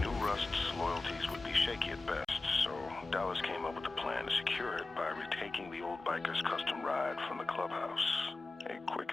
Knew Rust's loyalties would be shaky at best, so Dallas came up with a plan to secure it by retaking the old biker's custom ride from the clubhouse. A quick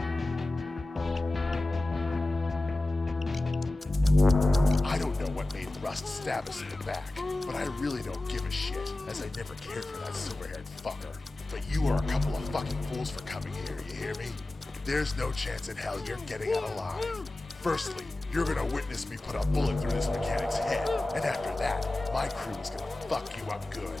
There's no chance in hell you're getting out alive. Firstly, you're gonna witness me put a bullet through this mechanic's head, and after that, my crew is gonna fuck you up good.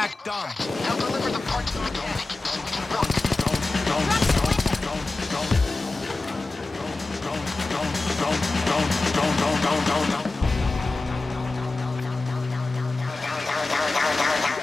Act dumb. Now deliver the part to the mechanic so we can work.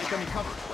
You got me covered, right? On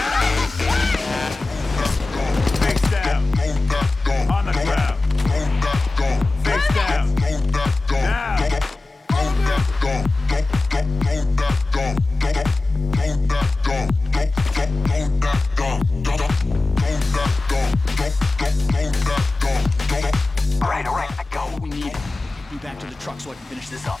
truck so I can finish this up.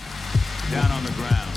Down on the ground.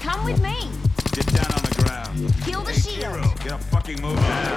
Come with me. Get down on the ground. Kill the hey, shield. Hero, get a fucking move now.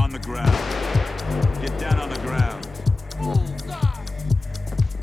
On the ground. Get down on the ground.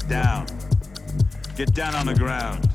Down. Get down on the ground.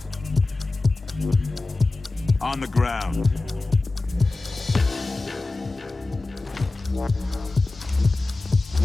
On the ground.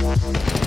Thank.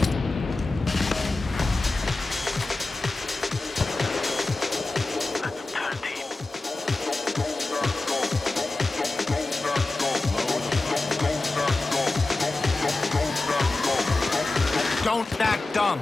dumb.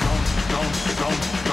Don't, don't, don't,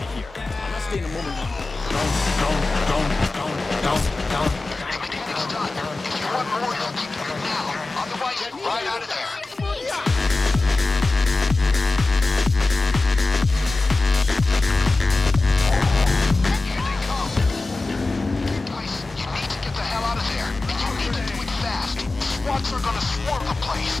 squads are gonna swarm the place.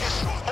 This is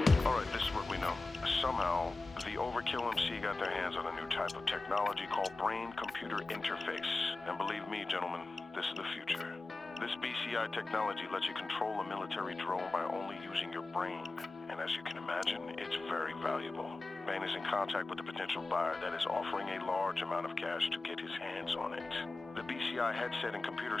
Alright, this is what we know. Somehow, the Overkill MC got their hands on a new type of technology called brain-computer interface. And believe me, gentlemen, this is the future. This BCI technology lets you control a military drone by only using your brain. And as you can imagine, it's very valuable. Bain is in contact with a potential buyer that is offering a large amount of cash to get his hands on it. The BCI headset and computer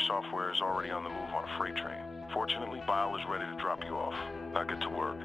software is already on the move on a freight train. Fortunately, Bile is ready to drop you off. Now get to work.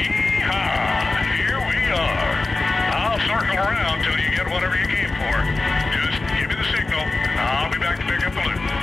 Yeehaw! Here we are. I'll circle around till you get whatever you came for. Just give me the signal, and I'll be back to pick up the loot.